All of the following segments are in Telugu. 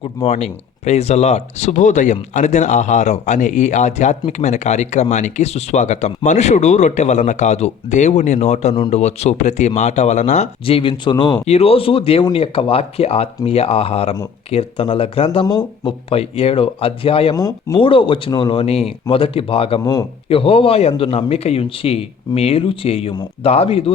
good morning. ప్రైజ్ అలాట్ శుభోదయం అనుదిన ఆహారం అనే ఈ ఆధ్యాత్మికమైన కార్యక్రమానికి సుస్వాగతం. మనుషుడు రొట్టె వలన కాదు దేవుని నోట నుండి వచ్చు ప్రతి మాట వలన జీవించును. ఈ రోజు దేవుని యొక్క వాక్య ఆత్మీయ ఆహారము. కీర్తనల గ్రంథము ముప్పై ఏడో అధ్యాయము మూడో వచనంలోని మొదటి భాగము. యహోవా యందు నమ్మికయుంచి మేలు చేయుము. దావీదు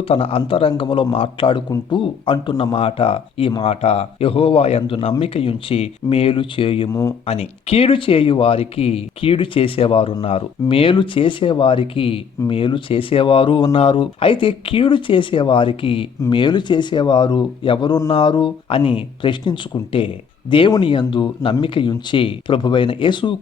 తన అంతరంగములో మాట్లాడుకుంటూ అంటున్న మాట ఈ మాట యహోవా యందు నమ్మికయుంచి మేలు చేయుము అని. కీడు చేయు వారికి కీడు చేసేవారున్నారు మేలు చేసేవారికి మేలు చేసేవారు ఉన్నారు. అయితే కీడు చేసేవారికి మేలు చేసేవారు ఎవరున్నారు అని ప్రశ్నించుకుంటే దేవుని యందు నమ్మికయుంచి ప్రభువైన యేసు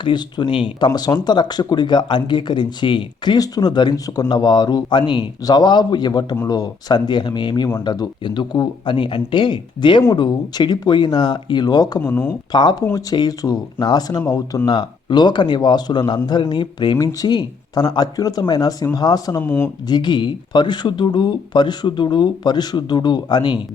క్రీస్తుని తమ సొంత రక్షకుడిగా అంగీకరించి క్రీస్తును ధరించుకున్నవారు అని జవాబు ఇవ్వటంలో సందేహమేమీ ఉండదు. ఎందుకు అని అంటే దేవుడు చెడిపోయిన ఈ లోకమును పాపము చేయుచు నాశనం అవుతున్న లోక నివాసులనందరినీ ప్రేమించి తన అత్యున్నతమైన సింహాసనము దిగి పరిశుద్ధుడు పరిశుద్ధుడు పరిశుద్ధుడు అని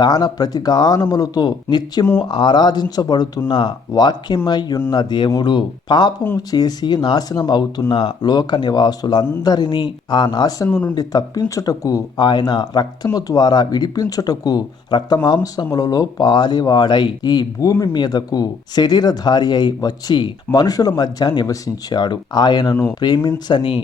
గాన ప్రతిగానములతో నిత్యము ఆరాధించబడుతున్న వాక్యమై ఉన్న దేవుడు. పాపము చేసి నాశనం అవుతున్న లోక నివాసులందరినీ ఆ నాశనము నుండి తప్పించుటకు ఆయన రక్తము ద్వారా విడిపించుటకు రక్తమాంసములలో పాలివాడై ఈ భూమి మీదకు శరీరధారి అయి వచ్చి మనుషుల మధ్య నివసించాడు. ఆయనను ప్రేమించని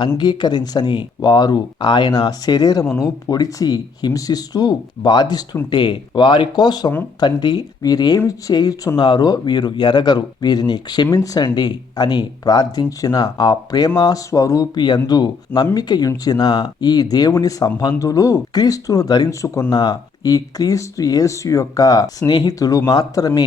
అంగీకరించని వారు ఆయన శరీరమును పొడిచి హింసిస్తూ బాధిస్తుంటే వారి కోసం తండ్రి వీరేమి చేయుచున్నారో వీరు ఎరగరు. వీరిని క్షమించండి అని ప్రార్థించిన ఆ ప్రేమ స్వరూపి యందు నమ్మికయుంచిన ఈ దేవుని సంబంధులు క్రీస్తును ధరించుకున్న ఈ క్రీస్తు యేసు యొక్క స్నేహితులు మాత్రమే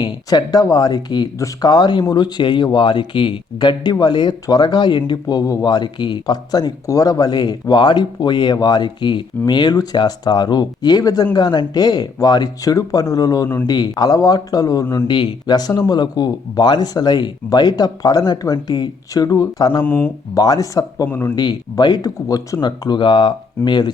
చెడ్డవారికి దుష్కార్యములు చేయు వారికి గడ్డి వలె త్వరగా ఎండిపోవు వారికి పచ్చని కూర వలె వాడిపోయే వారికి మేలు చేస్తారు. ఏ విధంగానంటే వారి చెడు పనులలో నుండి అలవాట్లలో నుండి వ్యసనములకు బానిసలై బయట పడనటువంటి చెడు తనము బానిసత్వము నుండి బయటకు వచ్చునట్లుగా మేలు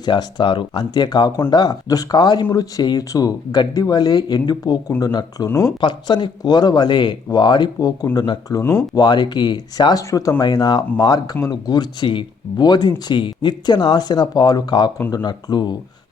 చేస్తారు. అంతేకాకుండా దుష్కార్యములు చేయుచు గడ్డి వలె ఎండిపోకుండునట్లును పచ్చని కూర వలె వాడిపోకుండునట్లును వారికి శాశ్వతమైన మార్గమును గూర్చి బోధించి నిత్యనాశన పాలు కాకుండునట్లు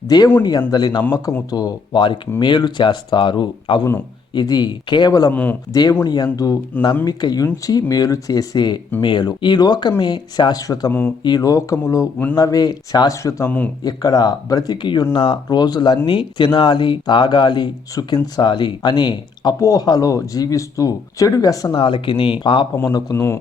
దేవుని అందలి నమ్మకముతో వారికి మేలు చేస్తారు. అవును ఇది కేవలము దేవుని యందు నమ్మిక ఉంచి మేలు చేసే మేలు. ఈ లోకమే శాశ్వతము. ఈ లోకములో ఉన్నవే శాశ్వతము. ఇక్కడ బ్రతికియున్న రోజులన్నీ తినాలి తాగాలి సుఖించాలి అనే అపోహలో జీవిస్తూ చెడు వ్యసనాలకిని పాపమునకును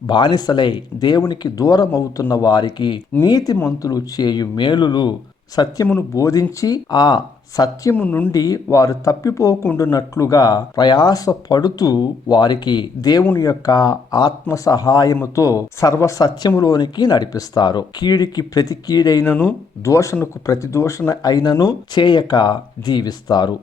బానిసలై దేవునికి దూరం అవుతున్న వారికి నీతిమంతులు చేయు మేలులు సత్యమును బోధించి ఆ సత్యము నుండి వారు తప్పిపోకుండునట్లుగా ప్రయాసపడుతూ వారికి దేవుని యొక్క ఆత్మ సహాయముతో సర్వ సత్యములోనికి నడిపిస్తారు. కీడికి ప్రతి కీడైనను దోషణకు ప్రతి దోషణ అయినను చేయక జీవిస్తారు.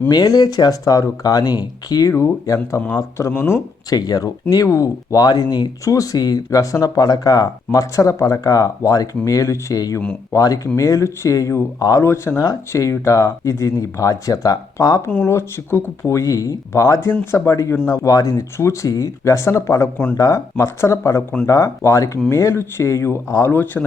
మేలే చేస్తారు కాని కీడు ఎంత మాత్రమును చెయ్యరు. నీవు వారిని చూసి వ్యసన పడక మత్సర పడక వారికి మేలు చేయుము. వారికి మేలు చేయు ఆలోచన చేయుట ఇది నీ బాధ్యత. పాపములో చిక్కుకుపోయి బాధించబడి ఉన్న వారిని చూచి వ్యసన పడకుండా మత్సర పడకుండా వారికి మేలు చేయు ఆలోచన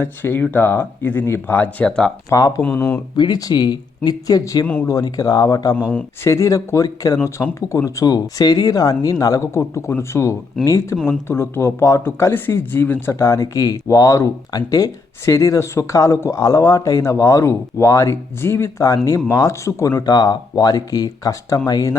చేయుట ఇది నీ బాధ్యత. పాపమును విడిచి నిత్య జీవంలోనికి రావటము. శరీర కోరికలను చంపుకొనుచు శరీరాన్ని నలగొట్టుకొనుచు నీతిమంతులతో పాటు కలిసి జీవించటానికి వారు అంటే శరీర సుఖాలకు అలవాటైన వారు వారి జీవితాన్ని మార్చుకొనుట వారికి కష్టమైన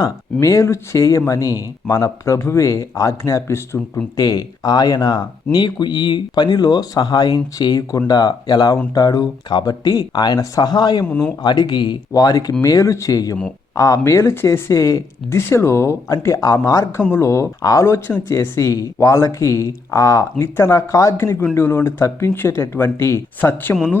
మేలు చేయమని మన ప్రభువే ఆజ్ఞాపిస్తుంటుంటే ఆయన నీకు ఈ పనిలో సహాయం చేయకుండా ఎలా ఉంటాడు? కాబట్టి ఆయన సహాయమును అడిగి వారికి మేలు చేయుము. ఆ మేలు చేసే దిశలో అంటే ఆ మార్గములో ఆలోచన చేసి వాళ్ళకి ఆ నిత్యన కాగ్ని గుండెలోని తప్పించేటటువంటి సత్యమును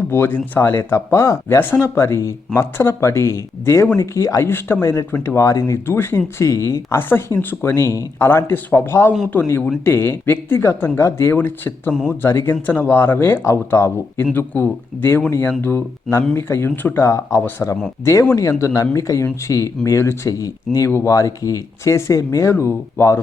బోధించాలే తప్ప వ్యసనపడి మచ్చరపడి దేవునికి అయిష్టమైనటువంటి వారిని దూషించి అసహించుకొని అలాంటి స్వభావంతో నీ ఉంటే వ్యక్తిగతంగా దేవుని చిత్తము జరిగించని వారవే అవుతావు. ఇందుకు దేవుని యందు నమ్మిక ఉంచుట అవసరము. దేవుని యందు నమ్మిక ఉంచి మేలు చెయ్యి. నీవు వారికి చేసే మేలు వారు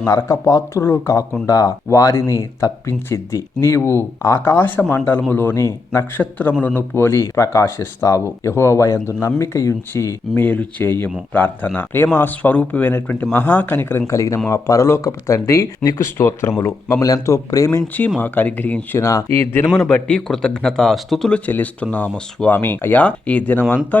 నరకపాత్రులు కాకుండా వారిని తప్పించిద్ది. నీవు ఆకాశ మండలములోని నక్షత్రములను పోలి ప్రకాశిస్తావు. యహోవయందు నమ్మిక ఉంచి మేలు చేయము. ప్రార్థన. ప్రేమ స్వరూపమైనటువంటి మహాకనికరం కలిగిన మా పరలోకపు తండ్రి నీకు స్తోత్రములు. మమ్మల్ని ఎంతో ప్రేమించి మాకు అనుగ్రహించిన ఈ దినమును బట్టి కృతజ్ఞత స్థుతులు చెల్లిస్తున్నాము స్వామి. అయ్యా ఈ దినమంతా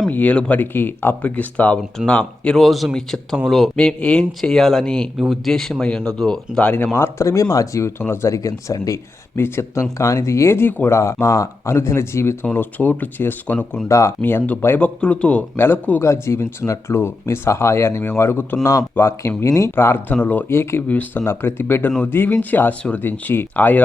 మీ ఏలుబడికి అప్పగిస్తా ఉంటున్నాం. ఈ రోజు మీ చిత్తంలో మేము ఏం చేయాలని మీ ఉద్దేశమై ఉన్నదో దానిని మాత్రమే మా జీవితంలో జరిగించండి. మీ చిత్తం కానిది ఏది కూడా మా అనుదిన జీవితంలో చోటు చేసుకొనకుండా మీ అందు భయభక్తులతో మెలకుగా జీవించినట్లు మీ సహాయాన్ని మేము అడుగుతున్నాం. వాక్యం విని ప్రార్థనలో ఏకీభవిస్తున్న ప్రతి బిడ్డను దీవించి ఆశీర్వదించి ఆయన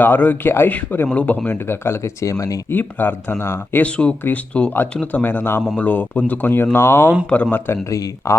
ఆరోగ్య ఐశ్వర్యములు బహుమెండుగా కలగ చేయమని ఈ ప్రార్థన. యేసు క్రీస్తు అత్యున్నతమైన నామములో పొందుకొని ఉన్నాం. పరమ తండ్రి.